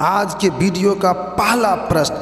आज के वीडियो का पहला प्रश्न,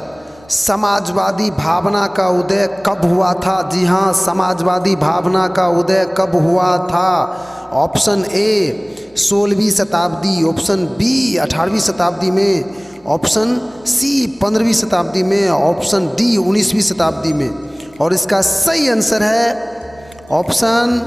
समाजवादी भावना का उदय कब हुआ था? जी हाँ समाजवादी भावना का उदय कब हुआ था? ऑप्शन ए सोलहवीं शताब्दी। ऑप्शन बी अठारहवीं शताब्दी में। ऑप्शन सी पंद्रहवीं शताब्दी में। ऑप्शन डी उन्नीसवीं शताब्दी में। और इसका सही आंसर है ऑप्शन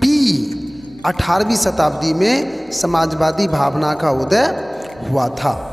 बी अठारहवीं शताब्दी में समाजवादी भावना का उदय हुआ था।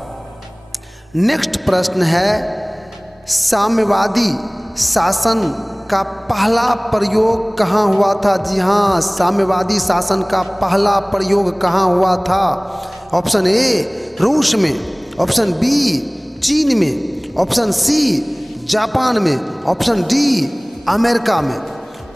नेक्स्ट प्रश्न है, साम्यवादी शासन का पहला प्रयोग कहाँ हुआ था? जी हाँ साम्यवादी शासन का पहला प्रयोग कहाँ हुआ था? ऑप्शन ए, रूस में। ऑप्शन बी, चीन में। ऑप्शन सी, जापान में। ऑप्शन डी, अमेरिका में।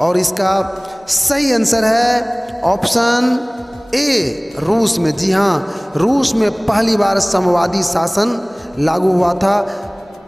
और इसका सही आंसर है ऑप्शन ए, रूस में। जी हाँ रूस में पहली बार साम्यवादी शासन लागू हुआ था,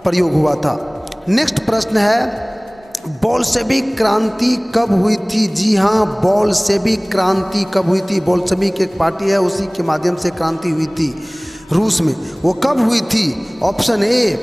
प्रयोग हुआ था। नेक्स्ट प्रश्न है, बॉल बॉल्शेविक क्रांति कब हुई थी? जी हाँ बॉल्शेविक क्रांति कब हुई थी? बॉल बॉल्शेविक एक पार्टी है, उसी के माध्यम से क्रांति हुई थी। रूस में, वो कब हुई थी? ऑप्शन ए,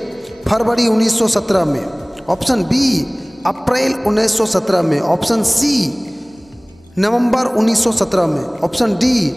फरवरी 1917 में। ऑप्शन बी, अप्रैल 1917 में। ऑप्शन सी, नवंबर 1917 में। ऑप्शन डी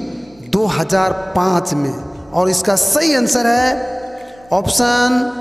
2005 में। और इसका सही आंसर है ऑप्शन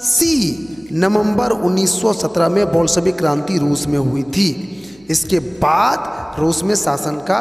सी, नवंबर 1917 में बोल्शेविक क्रांति रूस में हुई थी। इसके बाद रूस में शासन का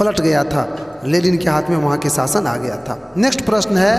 पलट गया था। लेनिन के हाथ में वहाँ के शासन आ गया था। नेक्स्ट प्रश्न है,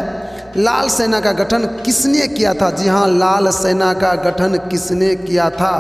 लाल सेना का गठन किसने किया था? जी हाँ लाल सेना का गठन किसने किया था?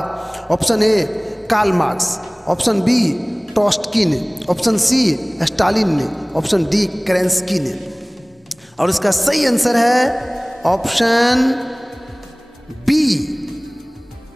Option A, Karl Marx. Option B Trotsky ने ऑप्शन सी, स्टालिन ने। ऑप्शन डी करेंस्की ने और इसका सही आंसर है ऑप्शन बी।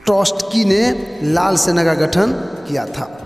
ट्रॉस्टकी ने लाल सेना का गठन किया था।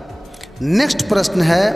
नेक्स्ट प्रश्न है,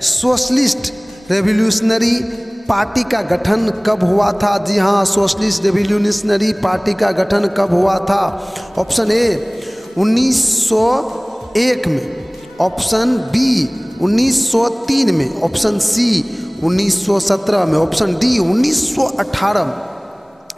सोशलिस्ट रेवोल्यूशनरी पार्टी का गठन कब हुआ था? जी हाँ सोशलिस्ट रेवोल्यूशनरी पार्टी का गठन कब हुआ था? ऑप्शन ए 1901 में। ऑप्शन बी 1903 में। ऑप्शन सी 1917 में ऑप्शन डी 1918 में।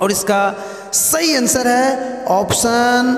और इसका सही आंसर है ऑप्शन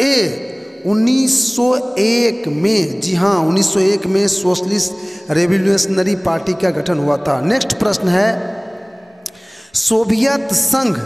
ए 1901 में। जी हाँ 1901 में सोशलिस्ट रेवोल्यूशनरी पार्टी का गठन हुआ था। नेक्स्ट प्रश्न है सोवियत संघ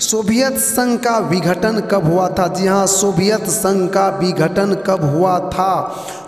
सोवियत संघ का विघटन कब हुआ था? जी हाँ सोवियत संघ का विघटन कब हुआ था?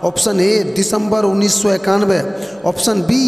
ऑप्शन ए दिसंबर उन्नीस सौ इक्यानवे। ऑप्शन बी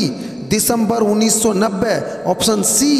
दिसंबर 1990 ऑप्शन सी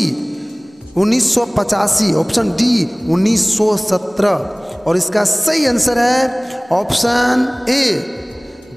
1985 ऑप्शन डी 1917 और इसका सही आंसर है ऑप्शन ए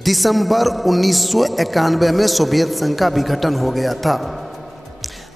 दिसंबर उन्नीस सौ इक्यानवे में सोवियत संघ का विघटन हो गया था।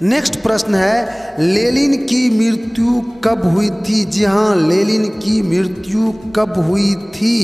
नेक्स्ट प्रश्न है लेलिन की मृत्यु कब हुई थी? जी हाँ लेलिन की मृत्यु कब हुई थी?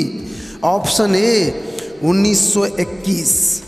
Option A 1921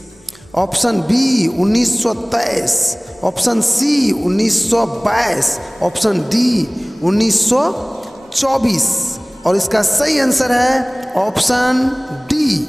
option B 1923 option C 1922 option D 1924 और इसका सही आंसर है ऑप्शन डी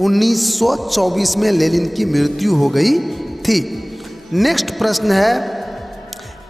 1924 में लेनिन की मृत्यु हो गई थी. नेक्स्ट प्रश्न है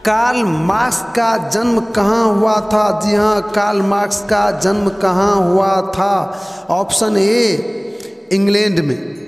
कार्ल मार्क्स का जन्म कहाँ हुआ था? जी हाँ कार्ल मार्क्स का जन्म कहाँ हुआ था? ऑप्शन ए इंग्लैंड में.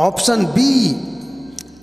ऑप्शन बी,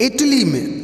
इटली में।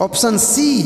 ऑप्शन सी,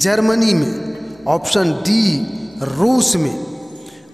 जर्मनी में। ऑप्शन डी, रूस में।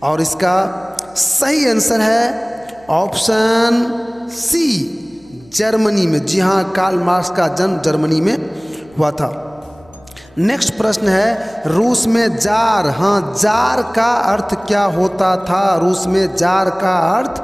और इसका सही आंसर है ऑप्शन सी, जर्मनी में। जी हाँ कार्ल मार्क्स का जन्म जर्मनी में हुआ था। नेक्स्ट प्रश्न है, रूस में जार। हाँ जार का अर्थ क्या होता था? रूस में जार का अर्थ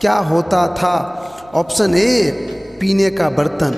क्या होता था? ऑप्शन ए पीने का बर्तन।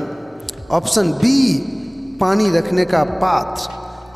ऑप्शन बी पानी रखने का पात्र।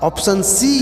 ऑप्शन सी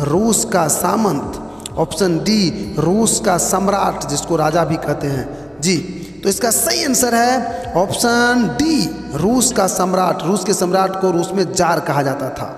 रूस का सामंत। ऑप्शन डी रूस का सम्राट, जिसको राजा भी कहते हैं। जी तो इसका सही आंसर है ऑप्शन डी रूस का सम्राट। रूस के सम्राट को रूस में जार कहा जाता था।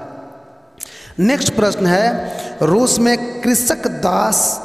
नेक्स्ट प्रश्न है, रूस में कृषक दास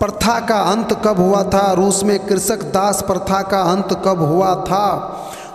प्रथा का अंत कब हुआ था? रूस में कृषक दास प्रथा का अंत कब हुआ था?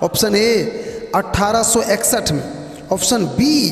ऑप्शन ए 1861 में, ऑप्शन बी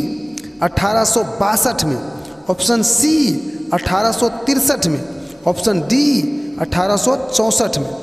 अठारह में, ऑप्शन सी अठारह में, ऑप्शन डी अठारह में।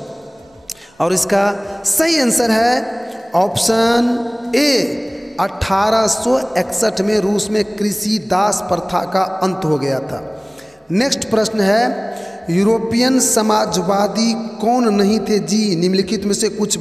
और इसका सही आंसर है ऑप्शन ए 1861 में रूस में कृषि दास प्रथा का अंत हो गया था। नेक्स्ट प्रश्न है, यूरोपियन समाजवादी कौन नहीं थे? जी, निम्नलिखित में से कुछ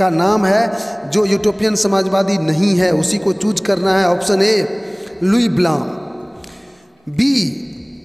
का नाम है, जो यूटोपियन समाजवादी नहीं है, उसी को चूज़ करना है option A Louis Blanc B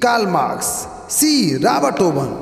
Karl Marx C Robert Owen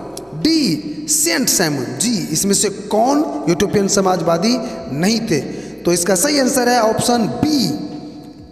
D Saint Simon जी, इसमें से कौन यूटोपियन समाजवादी नहीं थे? तो इसका सही आंसर है ऑप्शन बी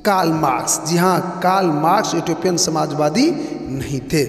कार्ल मार्क्स जी हाँ कार्ल मार्क्स यूटोपियन समाजवादी नहीं थे।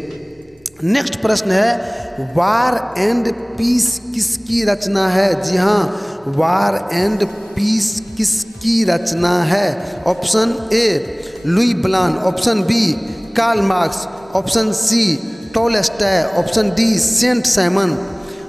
नेक्स्ट प्रश्न है वार एंड पीस किसकी रचना है? जी हाँ वार एंड पीस किसकी रचना है? Option A Louis Blanc. Option B Karl Marx. Option C Tolstoy option D Saint Simon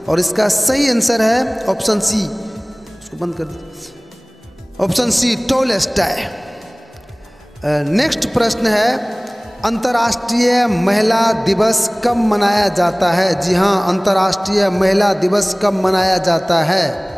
और इसका सही आंसर है ऑप्शन सी उसको बंद कर दीजिए। ऑप्शन सी टोलेस्टाय नेक्स्ट प्रश्न है, अंतर्राष्ट्रीय महिला दिवस कब मनाया जाता है? जी हाँ अंतर्राष्ट्रीय महिला दिवस कब मनाया जाता है?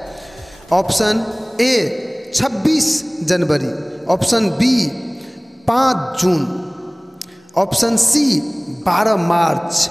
ऑप्शन ए 26 जनवरी। ऑप्शन बी 5 जून। ऑप्शन सी 12 मार्च।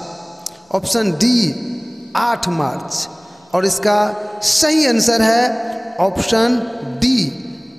ऑप्शन डी 8 मार्च। और इसका सही आंसर है ऑप्शन डी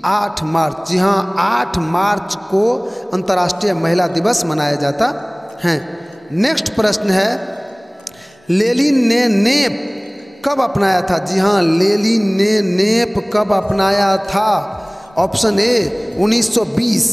8 मार्च। जी हाँ 8 मार्च को अंतर्राष्ट्रीय महिला दिवस मनाया जाता है। नेक्स्ट प्रश्न है, लेलिन ने नेप कब अपनाया था? जी हाँ लेली ने नेप कब अपनाया था? Option A 1920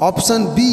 option B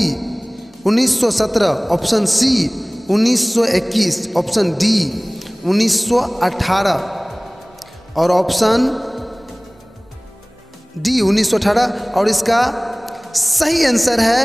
1917 option C 1921 option D 1918 और ऑप्शन डी 1918 और इसका सही आंसर है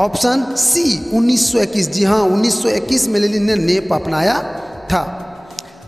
ऑप्शन सी 1921 जी हाँ 1921 में लेली ने नेप अपनाया था।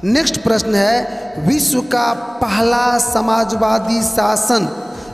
नेक्स्ट प्रश्न है, विश्व का पहला समाजवादी शासन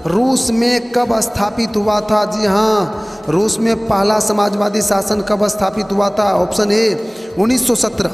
रूस में कब स्थापित हुआ था? जी हाँ रूस में पहला समाजवादी शासन कब स्थापित हुआ था? Option A 1917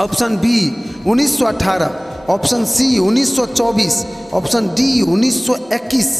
option B 1918 option C 1924 option D 1921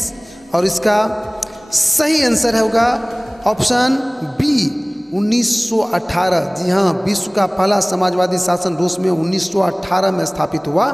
और इसका सही आंसर होगा ऑप्शन बी 1918 जी हाँ विश्व का पहला समाजवादी शासन रूस में 1918 में स्थापित हुआ।